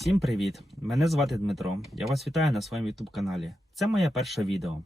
Всім привіт! Мене звати Дмитро. Я вас вітаю на своєму YouTube каналі. Це моє перше відео.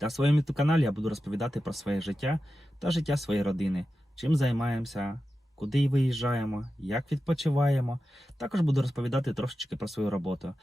На своєму YouTube каналі я буду розповідати про своє життя та життя своєї родини, чим займаємося, куди виїжджаємо, як відпочиваємо. Також буду розповідати трошечки про свою роботу.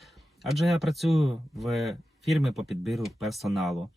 Адже я працюю в фірмі по підбіру персоналу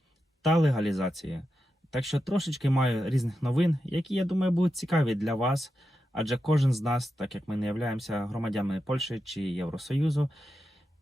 та легалізації. Так що трошечки маю різних новин, які, я думаю, будуть цікаві для вас. Адже кожен з нас, так як ми не являємося громадянами Польщі чи Євросоюзу,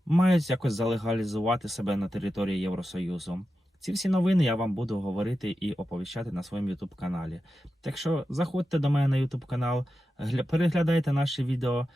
мають якось залегалізувати себе на території Євросоюзу. Ці всі новини я вам буду говорити і оповіщати на своєму YouTube каналі. Так що заходьте до мене на YouTube канал, гля- переглядайте наші відео.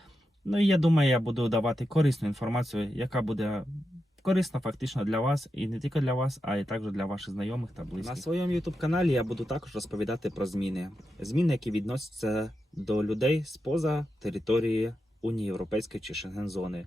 Ну і я думаю, я буду давати корисну інформацію, яка буде корисна фактично для вас, і не тільки для вас, а й також для ваших знайомих та близьких. На своєму YouTube каналі я буду також розповідати про зміни. Зміни, які відносяться до людей споза території Унії Європейської чи Шенген-зони.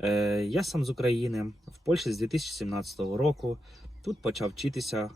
Е, я сам з України в Польщі з 2017 року. Тут почав вчитися,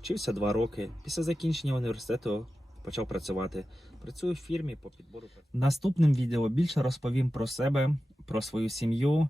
вчився два роки. Після закінчення університету почав працювати. Працюю в фірмі по підбору. Наступним відео більше розповім про себе, про свою сім'ю.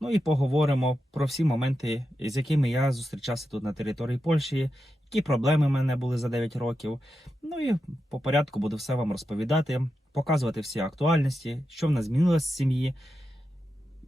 Ну і поговоримо про всі моменти, з якими я зустрічався тут на території Польщі, які проблеми в мене були за 9 років. Ну і по порядку буду все вам розповідати, показувати всі актуальності, що в нас змінилось в сім'ї,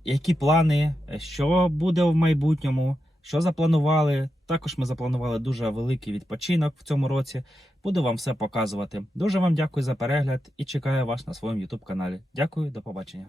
які плани, що буде в майбутньому, що запланували. Також ми запланували дуже великий відпочинок в цьому році. Буду вам все показувати. Дуже вам дякую за перегляд і чекаю вас на своєму YouTube каналі. Дякую, до побачення.